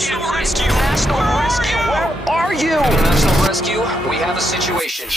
National Rescue! National Rescue, where are you? National Rescue, we have a situation.